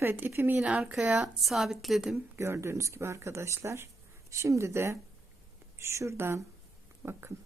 Evet ipimi yine arkaya sabitledim gördüğünüz gibi arkadaşlar. Şimdi de şuradan bakın.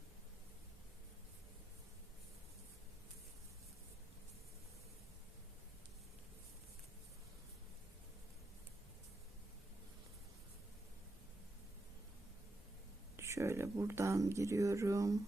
Şöyle buradan giriyorum.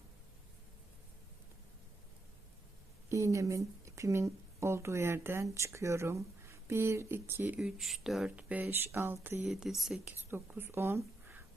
iğnemin ipimin olduğu yerden çıkıyorum. 1 2 3 4 5 6 7 8 9 10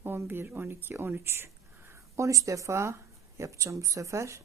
11 12 13 13 defa yapacağım bu sefer.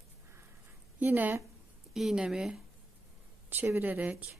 Yine iğnemi çevirerek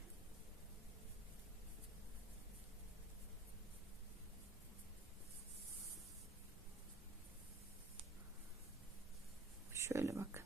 şöyle bakın.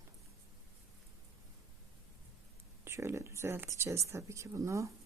Şöyle düzelteceğiz tabii ki bunu.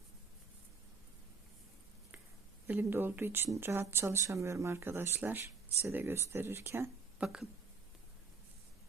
Elimde olduğu için rahat çalışamıyorum arkadaşlar. Size de gösterirken. Bakın.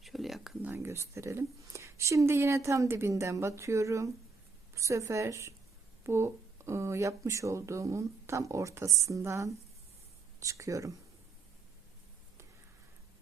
Şöyle yakından gösterelim. Şimdi yine tam dibinden batıyorum. Bu sefer bu e, yapmış olduğumun tam ortasından çıkıyorum.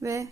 Ve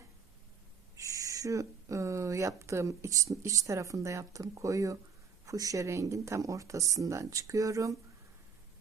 şu e, yaptığım iç, iç tarafında yaptığım koyu fuşya rengin tam ortasından çıkıyorum.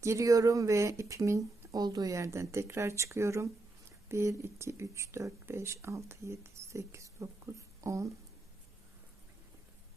Giriyorum ve ipimin olduğu yerden tekrar çıkıyorum. 1, 2, 3, 4, 5, 6, 7, 8, 9, 10,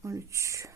13.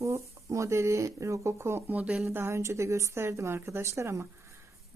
Bu modeli Rococo modelini daha önce de gösterdim arkadaşlar ama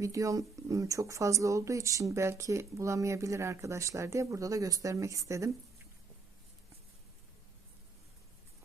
videom ıı, çok fazla olduğu için belki bulamayabilir arkadaşlar diye burada da göstermek istedim.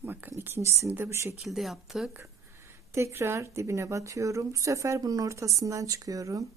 Bakın ikincisini de bu şekilde yaptık. Tekrar dibine batıyorum. Bu sefer bunun ortasından çıkıyorum.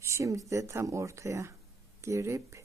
Şimdi de tam ortaya girip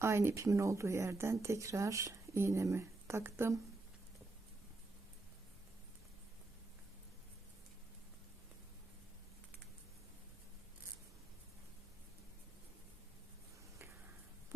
aynı ipimin olduğu yerden tekrar iğnemi taktım.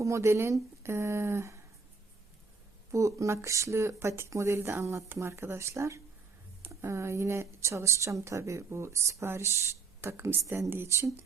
Bu modelin e, bu nakışlı patik modeli de anlattım arkadaşlar. E, yine çalışacağım tabi bu sipariş takım istendiği için.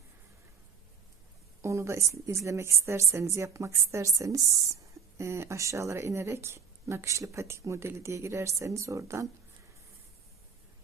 Onu da izlemek isterseniz, yapmak isterseniz e, aşağılara inerek nakışlı patik modeli diye girerseniz oradan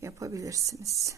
yapabilirsiniz.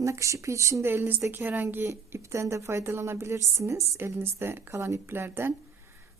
Nakış ipi için de elinizdeki herhangi ipten de faydalanabilirsiniz. Elinizde kalan iplerden.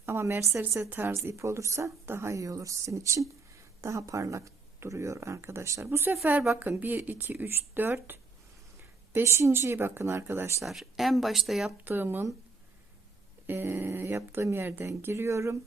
Ama merserize tarzı ip olursa daha iyi olur sizin için. Daha parlak duruyor arkadaşlar. Bu sefer bakın 1, 2, 3, 4, 5.yi bakın arkadaşlar. En başta yaptığımın e, yaptığım yerden giriyorum.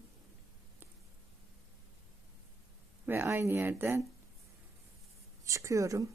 Ve aynı yerden çıkıyorum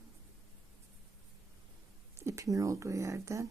ipimin olduğu yerden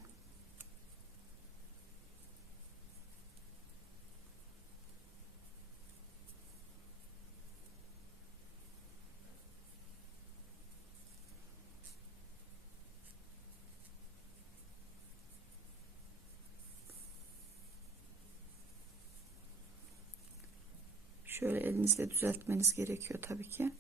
Şöyle elinizle düzeltmeniz gerekiyor tabii ki.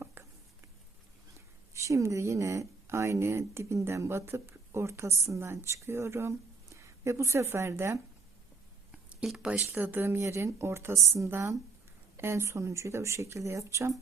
Bakın. Şimdi yine aynı dibinden batıp ortasından çıkıyorum. Ve bu sefer de ilk başladığım yerin ortasından en sonuncuyu da bu şekilde yapacağım.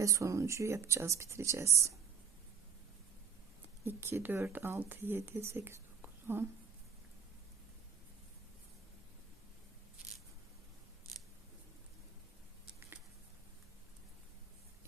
Ve sonuncuyu yapacağız bitireceğiz. 2 4 6 7 8 9 10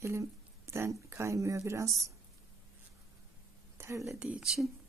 elimden kaymıyor biraz terlediği için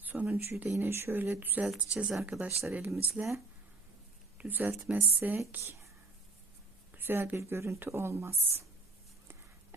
Sonuncuyu da yine şöyle düzelteceğiz arkadaşlar elimizle. Düzeltmezsek güzel bir görüntü olmaz.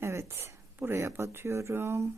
Evet buraya batıyorum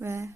ve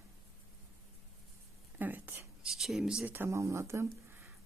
çiçeğimizi tamamladım.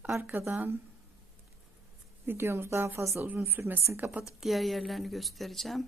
Arkadan videomuz daha fazla uzun sürmesin kapatıp diğer yerlerini göstereceğim.